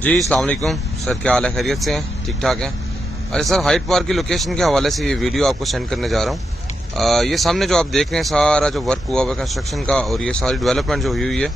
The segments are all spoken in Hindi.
जी अलैक्म सर, क्या हाल है? खैरियत से हैं? ठीक ठाक हैं? अच्छा सर हाइट पार्क की लोकेशन के हवाले से ये वीडियो आपको सेंड करने जा रहा हूँ। ये सामने जो आप देख रहे हैं, सारा जो वर्क हुआ हुआ कंस्ट्रक्शन का और ये सारी डेवलपमेंट जो हुई हुई है,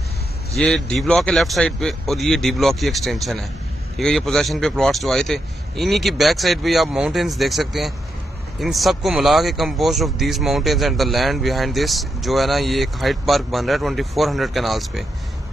ये डी ब्लॉक है लेफ़्ट साइड पे और ये डी ब्लॉक की एक्सटेंशन है। ठीक है, ये पोजेशन पे प्लॉट्स जो आए थे, इन्हीं की बैक साइड पे आप माउंटेन्स देख सकते हैं। इन सबको मिला के compose of these mountains and the land behind this जो है ना, ये एक हाइट पार्क बन रहा है ट्वेंटी फोर हंड्रेड कैनाल्स पे।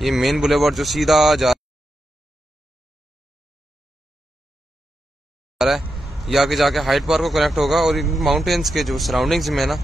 ये मेन बुलेवर्ड जो सीधा जा रहा है, ये आगे जाके हाइट पार्क को कनेक्ट होगा और इन माउंटेन्स के जो सराउंडिंग्स में ना,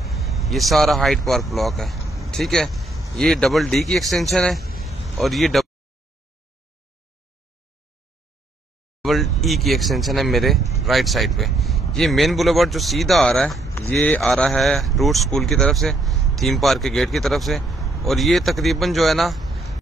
ये सारा हाइट पार्क ब्लॉक है। ठीक है? ये डबल डी की एक्सटेंशन है और ये डबल ई की एक्सटेंशन है मेरे राइट साइड पे। ये मेन बुलेवर्ड जो सीधा आ रहा है, ये आ रहा है रूट स्कूल की तरफ़ से थीम पार्क के गेट की तरफ़ से। और ये तकरीबन जो है ना